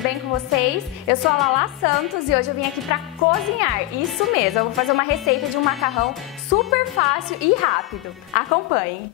bem com vocês? Eu sou a Lala Santos e hoje eu vim aqui para cozinhar. Isso mesmo, eu vou fazer uma receita de um macarrão super fácil e rápido. Acompanhe!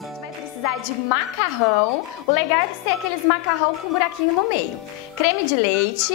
A gente vai precisar de macarrão. O legal é ser aqueles macarrão com buraquinho no meio. Creme de leite,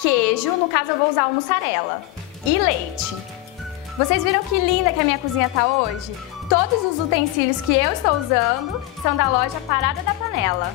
queijo, no caso eu vou usar o mussarela, e leite. Vocês viram que linda que a minha cozinha tá hoje? Todos os utensílios que eu estou usando são da loja Parada da Panela.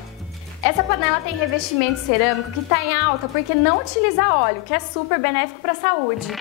Essa panela tem revestimento cerâmico que está em alta porque não utiliza óleo, que é super benéfico para a saúde.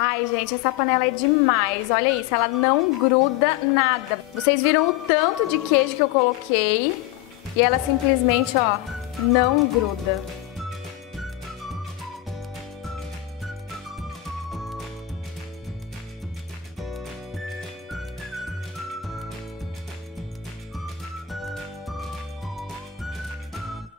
Ai, gente, essa panela é demais. Olha isso, ela não gruda nada. Vocês viram o tanto de queijo que eu coloquei e ela simplesmente, ó, não gruda.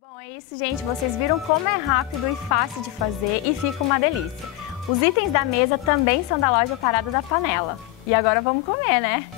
Bom, é isso, gente. Vocês viram como é rápido e fácil de fazer e fica uma delícia. Os itens da mesa também são da loja Parada da Panela. E agora vamos comer, né?